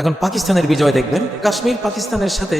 এখন পাকিস্তানের বিজয় দেখবেন। কাশ্মীর পাকিস্তানের সাথে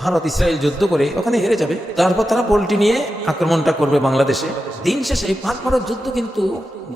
ভারত ইসরায়েল যুদ্ধ করে ওখানে হেরে যাবে। তারপর তারা পোল্টি নিয়ে আক্রমণটা করবে বাংলাদেশে। দিন শেষে পাক ভারত যুদ্ধ কিন্তু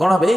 গড়াবে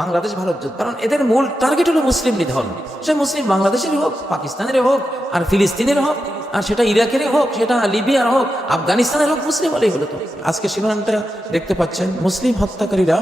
বাংলাদেশ ভারত যুদ্ধ। কারণ এদের মূল টার্গেট হলো মুসলিম নিধন। সে মুসলিম বাংলাদেশেরই হোক পাকিস্তানের হোক, আর ফিলিস্তিনের হোক, আর সেটা ইরাকেরই হোক, সেটা লিবিয়ার হোক, আফগানিস্তানের হোক, মুসলিম হলেই হলো তো। আজকে শিরোনামটা দেখতে পাচ্ছেন, মুসলিম হত্যাকারীরা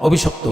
অভিশপ্ত।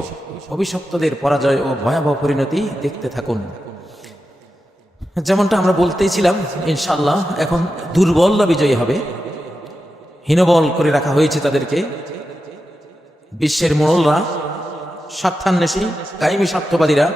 অভিশপ্তদের পরাজয় ও ভয়াবহ পরিণতি দেখতে থাকুন। যেমনটা আমরা বলতেইছিলাম ইনশাল্লাহ এখন দুর্বলরা বিজয়ী হবে। হীনবল করে রাখা হয়েছে তাদেরকে। বিশ্বের মোড়লরা স্বার্থান্বেষী, কায়েমি স্বার্থবাদীরা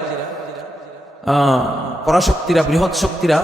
পরাশক্তিরা, বৃহৎ শক্তিরা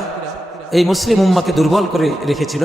এই মুসলিম উম্মাকে দুর্বল করে রেখেছিল,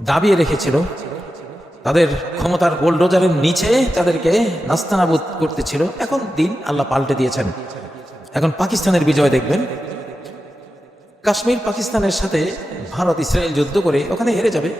দাবিয়ে রেখেছিল। তাদের ক্ষমতার বোল্ডোজারের নিচে তাদেরকে নাস্তানাবুদ করতেছিল। এখন দিন আল্লাহ পাল্টে দিয়েছেন। এখন পাকিস্তানের বিজয় দেখবেন। কাশ্মীর পাকিস্তানের সাথে ভারত ইসরায়েল যুদ্ধ করে ওখানে হেরে যাবে।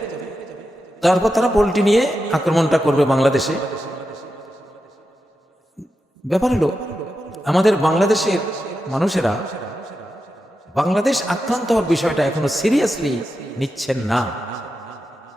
তারপর তারা পোল্টি নিয়ে আক্রমণটা করবে বাংলাদেশে। ব্যাপার হলো, আমাদের বাংলাদেশের মানুষেরা বাংলাদেশ আক্রান্ত হওয়ার বিষয়টা এখনও সিরিয়াসলি নিচ্ছেন না।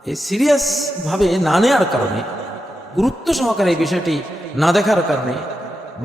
এই সিরিয়াস ভাবে না নেওয়ার কারণে, গুরুত্ব সহকারে এই বিষয়টি না দেখার কারণে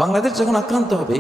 বাংলাদেশ যখন আক্রান্ত হবে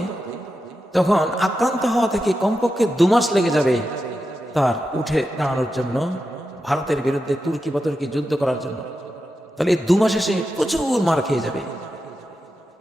তখন আক্রান্ত হওয়া থেকে কমপক্ষে দু মাস লেগে যাবে তার উঠে দাঁড়ানোর জন্য ভারতের বিরুদ্ধে তুর্কি বতর্কি যুদ্ধ করার জন্য। তাহলে এই দু মাসে সে প্রচুর মার খেয়ে যাবে।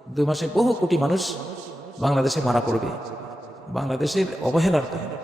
দু মাসে বহু কোটি মানুষ বাংলাদেশে মারা পড়বে। বাংলাদেশের অবহেলার কারণে।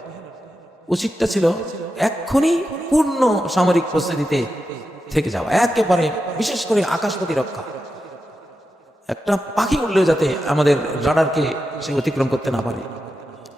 উচিতটা ছিল এক্ষুনি পূর্ণ সামরিক প্রস্তুতিতে থেকে যাওয়া। একেবারে বিশেষ করে আকাশপতি প্রতিরক্ষা একটা পাখি উঠলেও যাতে আমাদের রাডারকে সে অতিক্রম করতে না পারে।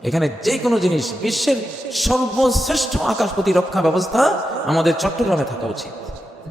এখানে যে কোনো জিনিস বিশ্বের সর্বশ্রেষ্ঠ আকাশ প্রতিরক্ষা ব্যবস্থা আমাদের চট্টগ্রামে থাকা উচিত।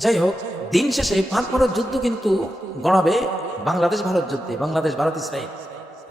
যাই হোক, দিন শেষে পাক ভারত যুদ্ধ কিন্তু গড়াবে বাংলাদেশ ভারত যুদ্ধে। বাংলাদেশ, ভারত, ইসরায়েল।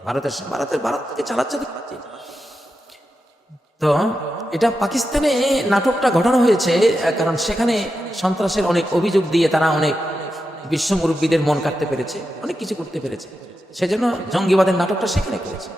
ভারতের ভারতের ভারত থেকে চালাচ্ছে তো এটা পাকিস্তানে নাটকটা ঘটানো হয়েছে, কারণ সেখানে সন্ত্রাসের অনেক অভিযোগ দিয়ে তারা অনেক বিশ্ব মুরব্বীদের মন কাটতে পেরেছে, অনেক কিছু করতে পেরেছে। সেজন্য জঙ্গিবাদের নাটকটা সেখানে করেছে।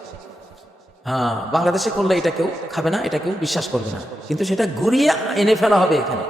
হ্যাঁ বাংলাদেশে করলে এটা কেউ খাবে না, এটা কেউ বিশ্বাস করবে না। কিন্তু সেটা ঘুরিয়ে এনে ফেলা হবে এখানে।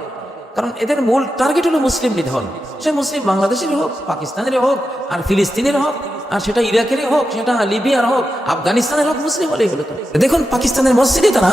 কারণ এদের মূল টার্গেট হলো মুসলিম নিধন। সে মুসলিম বাংলাদেশেরই হোক পাকিস্তানের হোক, আর ফিলিস্তিনের হোক, আর সেটা ইরাকেরই হোক, সেটা লিবিয়ার হোক, আফগানিস্তানের হোক, মুসলিম হলেই হলো তো। দেখুন, পাকিস্তানের মসজিদে তারা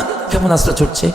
আশ্রয় ছুটছে।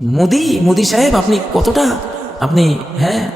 মোদি মোদি সাহেব, আপনি কতটা, আপনি হ্যাঁ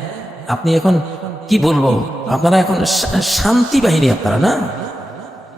আপনি এখন কি বলব? আপনারা এখন শান্তি বাহিনী আপনারা, না?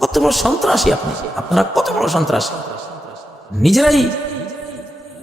কত বড় সন্ত্রাসী আপনি। আপনারা কত বড় সন্ত্রাসী। নিজেরাই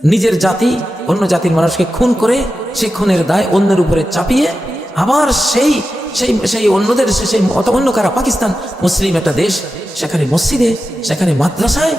নিজের জাতি, অন্য জাতির মানুষকে খুন করে সে খুনের দায় অন্যের উপরে চাপিয়ে আবার সেই সেই সেই অন্যদের সেই অত- অন্য কারা? পাকিস্তান মুসলিম একটা দেশ, সেখানে মসজিদে, সেখানে মাদ্রাসায়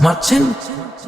মারছেন।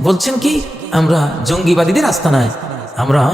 বলছেন কি, আমরা জঙ্গিবাদীদের আস্তানায় আমরা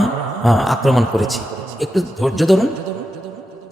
আক্রমণ করেছি। একটু ধৈর্য ধরুন।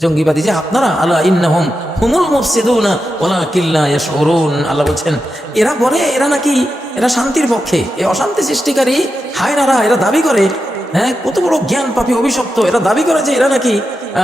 জঙ্গিবাদী যে আপনারা আল্লাহ ইন্নাহুম হুমুল মুফসিদুনা ওয়ালাকিল্লা ইয়াশউরুন আল্লাহ বলছেন এরা বলে এরা নাকি এরা শান্তির পক্ষে এই অশান্তি সৃষ্টিকারী হায় হায়নারা এরা দাবি করে হ্যাঁ কত বড় জ্ঞান পাপী অভিশপ্ত এরা দাবি করে যে এরা নাকি আহ,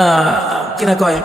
কিনা কয়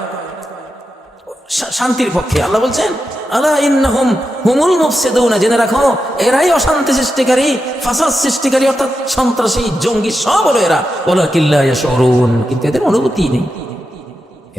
শান্তির পক্ষে। আল্লাহ বলছেন আলা ইন্নাহুম হুমুল মুফসিদুনা, জেনে রাখো, এরাই অশান্তি সৃষ্টিকারী, ফাসাদ সৃষ্টিকারী, অর্থাৎ সন্ত্রাসী, জঙ্গি, সব হলো এরা। ওয়ালাকিল্লা ইয়াশউরুন। কিন্তু এদের অনুভূতি নেই।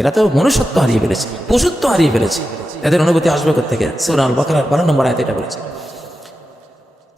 এরা তো মনুষ্যত্ব হারিয়ে ফেলেছে, পশুত্ব হারিয়ে ফেলেছে। এদের অনুভূতি আসবে থেকে সুরাল বাকরার বারো নম্বর আয়তে এটা বলেছে।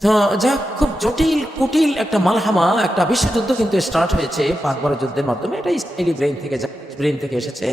তো যা খুব জটিল, কুটিল একটা মালহামা, একটা বিশ্বযুদ্ধ কিন্তু স্টার্ট হয়েছে। ভারত যুদ্ধের মাধ্যমে এটা ইসরায়েলি ব্রেন থেকে ব্রেন থেকে এসেছে।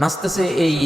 নাচতেছে এই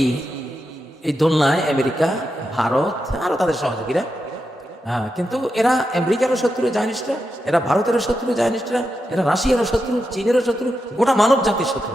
এই দোলনায় আমেরিকা, ভারত, আরও তাদের সহযোগীরা। হ্যাঁ কিন্তু এরা আমেরিকারও শত্রু জায়নিস্টরা এরা ভারতেরও শত্রু জায়নিস্টরা এরা রাশিয়ারও শত্রু, চীনেরও শত্রু, গোটা মানব জাতির শত্রু।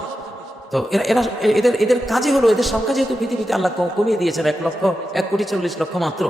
তো এরা এরা, এদের এদের কাজে হলো, এদের সংখ্যা যেহেতু পৃথিবীতে আল্লাহ কমিয়ে দিয়েছেন এক লক্ষ, এক কোটি চল্লিশ লক্ষ মাত্র।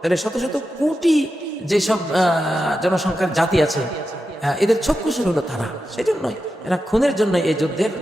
তাহলে শত শত কোটি যেসব জনসংখ্যার জাতি আছে এদের চক্ষুসুর হলো তারা। সেই জন্যই এরা খুনের জন্য এই যুদ্ধের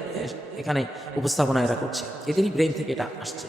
এখানে উপস্থাপনা এরা করছে। এদেরই ব্রেন থেকে এটা আসছে।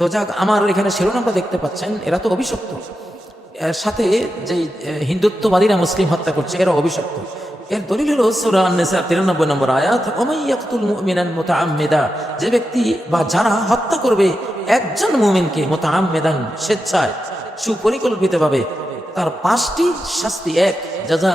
তো যাক, আমার এখানে শিরোনামটা দেখতে পাচ্ছেন, এরা তো অভিশপ্ত। এর সাথে যে হিন্দুত্ববাদীরা মুসলিম হত্যা করছে এরা অভিশপ্ত। এর দলিল হলো সূরা আন-নিসা 93 নম্বর আয়াত, ওমাই ইয়াকতুল মুমিনান মুতাআম্মিদা যে ব্যক্তি বা যারা হত্যা করবে, একজন মুমিনকে মুতাআম্মিদান স্বেচ্ছায় সুপরিকল্পিতভাবে তার পাঁচটি শাস্তি এক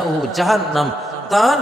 ও জাহান্নাম তার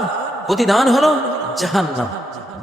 প্রতিদান হলো জাহান্নাম।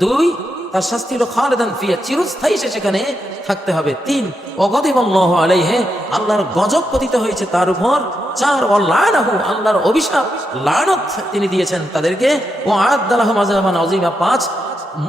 দুই, তার শাস্তি হলো খালেদান ফিয়া, চিরস্থায়ী সে সেখানে থাকতে হবে। তিন অগদিবল্লাহ আলাইহে, আল্লাহর গজব পতিত হয়েছে তার উপর। চার ও লানাহু আল্লাহর অভিশাপ, লানত তিনি দিয়েছেন তাদেরকে। ও আদালাহ মাজামান অজিমা পাঁচ,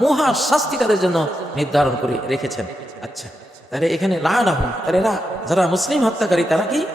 মহা শাস্তি তাদের জন্য নির্ধারণ করে রেখেছেন। আচ্ছা তাহলে এখানে লানাহু, তাহলে এরা যারা মুসলিম হত্যাকারী, তারা কি?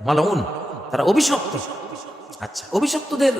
মালাউন, তারা অভিশপ্ত। আচ্ছা অভিশপ্তদের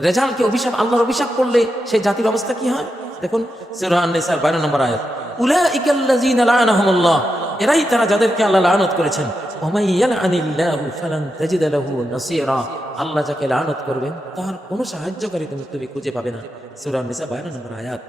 রেজাল্টকে, অভিশাপ, আল্লাহর অভিশাপ করলে সেই জাতির অবস্থা কি হয়? দেখুন, সূরা আন-নিসার 12 নম্বর আয়াত। উলাইকাল্লাযীনা লা'নাহুমুল্লাহ, এরাই তারা যাদেরকে আল্লাহ লানত করেছেন। ওমাই ইয়ালআনিল্লাহু ফালান তাজিদ লাহু নাসীরা, আল্লাহ যাকে লানত করবেন তার কোনো সাহায্যকারী তুমি তুমি খুঁজে পাবে না। সূরা আন-নিসা 12 নম্বর আয়াত।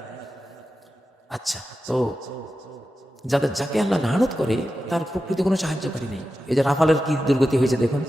আচ্ছা তো যাদের যাকে আল্লাহ লানত করে, তার প্রকৃতি কোনো সাহায্যকারী নেই। এই যে রাফালের কি দুর্গতি হয়েছে দেখুন।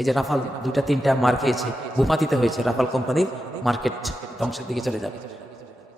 এই যে রাফাল দুইটা, তিনটা মার খেয়েছে ভূপাতিতে হয়েছে রাফাল কোম্পানির মার্কেট ধ্বংসের দিকে চলে যাবে।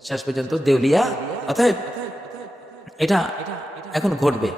শেষ পর্যন্ত দেউলিয়া, অতএব এটা এখন ঘটবে।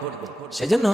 সেজন্য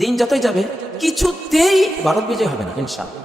দিন যতই যাবে, কিছুতেই ভারত বিজয় হবে না, ইনশাআল্লাহ।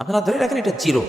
আপনারা ধরে রাখেন এটা জিরো।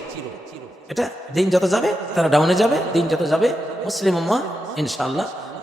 এটা দিন যত যাবে, তারা ডাউনে যাবে, দিন যত যাবে, মুসলিম উম্মা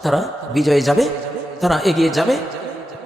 তারা বিজয়ে যাবে, তারা এগিয়ে যাবে,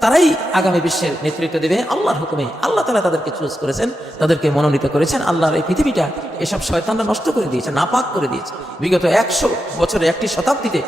তারাই আগামী বিশ্বের নেতৃত্ব দেবে। আল্লাহর হুকুমে আল্লাহ তারা তাদেরকে চুজ করেছেন, তাদেরকে মনোনীত করেছেন আল্লাহর এই পৃথিবীটা এসব শয়তানরা নষ্ট করে দিয়েছে, নাপাক করে দিয়েছে। বিগত একশো বছরে একটি শতাব্দীতে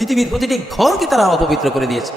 পৃথিবীর প্রতিটি ঘরকে তারা অপবিত্র করে দিয়েছে।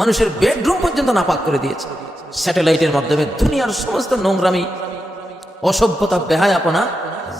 মানুষের বেডরুম পর্যন্ত নাপাক করে দিয়েছে। স্যাটেলাইটের মাধ্যমে দুনিয়ার সমস্ত নোংরামি, অসভ্যতা বেহায় আপনা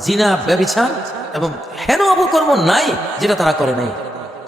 জিনা, ব্যবিচার এবং হেন অপকর্ম নাই যেটা তারা করে নাই।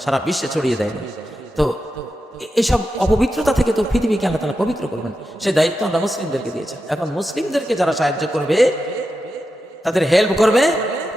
সারা বিশ্বে ছড়িয়ে দেয় না তো এসব অপবিত্রতা থেকে তো পৃথিবীকে আল্লাহ তালা পবিত্র করবেন। সে দায়িত্ব আমরা মুসলিমদেরকে দিয়েছে এখন মুসলিমদেরকে যারা সাহায্য করবে, তাদের হেল্প করবে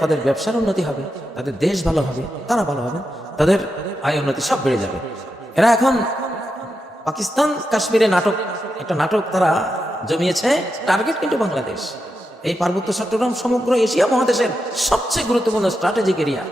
তাদের ব্যবসার উন্নতি হবে, তাদের দেশ ভালো হবে, তারা ভালো হবে, তাদের আয় উন্নতি সব বেড়ে যাবে। এরা এখন পাকিস্তান কাশ্মীরে নাটক, একটা নাটক তারা জমিয়েছে, টার্গেট কিন্তু বাংলাদেশ। এই পার্বত্য চট্টগ্রাম, সমগ্র এশিয়া মহাদেশের সবচেয়ে গুরুত্বপূর্ণ স্ট্র্যাটেজিক এরিয়া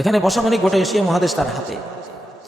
এখানে বসা মানে গোটা এশিয়া মহাদেশ তার হাতে।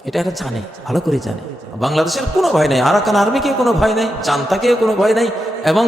এটা এরা জানে, ভালো করে জানে। বাংলাদেশের কোনো ভয় নেই, আরাকান আর্মিকে কোনো ভয় নেই, জান্তাকেও কোনো ভয় নেই, এবং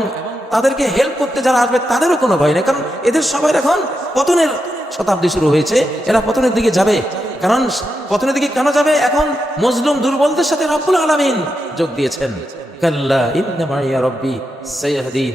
তাদেরকে হেল্প করতে যারা আসবে, তাদেরও কোনো ভয় নেই। কারণ এদের সবাই এখন পতনের শতাব্দী শুরু হয়েছে। এরা পতনের দিকে যাবে। কারণ পতনের দিকে কেন যাবে? এখন মজলুম দুর্বলদের সাথে রব্বুল আলামিন যোগ দিয়েছেন।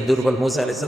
দুর্বল মুসা আলাইহিস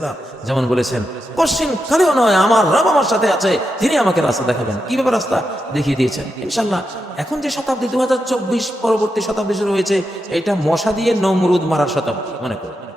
যেমন বলেছেন, কোশ্চিন কালেও নয়, আমার রব আমার সাথে আছে, তিনি আমাকে রাস্তা দেখাবেন। কীভাবে রাস্তা? দেখিয়ে দিয়েছেন। ইনশাআল্লাহ, এখন যে শতাব্দী দু হাজার চব্বিশ পরবর্তী শতাব্দী শুরু হয়েছে, এটা মশা দিয়ে নমরুদ মারার শতাব্দী, মনে করুন।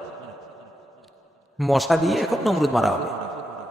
মশা দিয়ে এখন নমরুদ মারা হবে।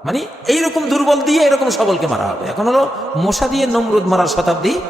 মানে এইরকম দুর্বল দিয়ে এরকম সবলকে মারা হবে। এখন হলো মশা দিয়ে নমরুদ মারার শতাব্দী,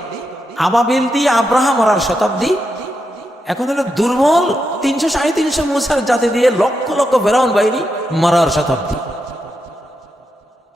আবাবিল দিয়ে আব্রাহা মারার শতাব্দী। এখন হলো দুর্বল তিনশো সাড়ে তিনশো মুসার জাতি দিয়ে লক্ষ লক্ষ ফেরাউন বাহিনী মারার শতাব্দী।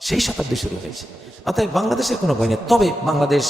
সেই শতাব্দী শুরু হয়েছে। অতএব বাংলাদেশের কোনো ভয় নেই। তবে বাংলাদেশ,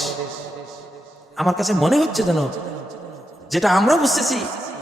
আমার কাছে মনে হচ্ছে যেন, যেটা আমরা বুঝতেছি,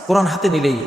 কোরআন হাতে নিলেই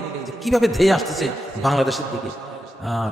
কীভাবে ধেয়ে আসতেছে বাংলাদেশের দিকে।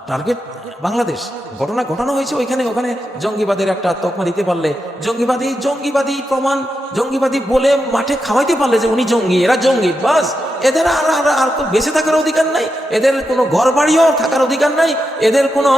টার্গেট বাংলাদেশ। ঘটনা ঘটানো হয়েছে ওইখানে, ওখানে জঙ্গিবাদের একটা তকমা দিতে পারলে। জঙ্গিবাদী জঙ্গিবাদী প্রমাণ, জঙ্গিবাদী বলে মাঠে খাওয়াইতে পারলে যে উনি জঙ্গি, এরা জঙ্গি, বাস। এদের আর আর আর বেঁচে থাকার অধিকার নাই, এদের কোনো ঘর বাড়িও থাকার অধিকার নাই, এদের কোনো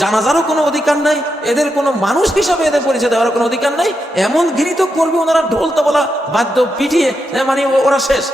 জানাজারও কোনো অধিকার নাই, এদের কোনো মানুষ হিসাবে এদের পরিচয় দেওয়ার কোনো অধিকার নাই। এমন ঘৃণিত করবে ওনারা ঢোল, তবলা, বাদ্য পিটিয়ে মানে ওরা শেষ।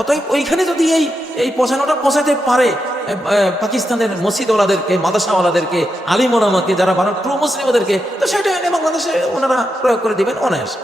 অতএব ওইখানে যদি এই এই পচানোটা পচাতে পারে পাকিস্তানের মসজিদওয়ালাদেরকে মাদাসাওয়ালাদেরকে আলিমোলামাকে, যারা বানান ট্রু মুসলিম ওদেরকে তো সেটা এনে বাংলাদেশে ওনারা প্রয়োগ করে দিবেন অনায়াস।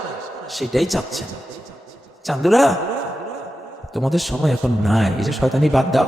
সেটাই চাচ্ছেন। চান্দুরা, তোমাদের সময় এখন নাই। এই যে শয়তানি বাদ দাও।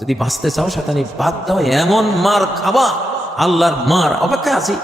যদি বাঁচতে চাও, শয়তানি বাদ দাও। এমন মার খাবা, আল্লাহর মার। অপেক্ষা আছি।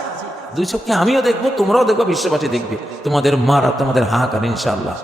দুই চোখকে আমিও দেখব, তোমরাও দেখব, বিশ্ববাসী দেখবে। তোমাদের মার আর তোমাদের হাহাকার, ইনশাআল্লাহ।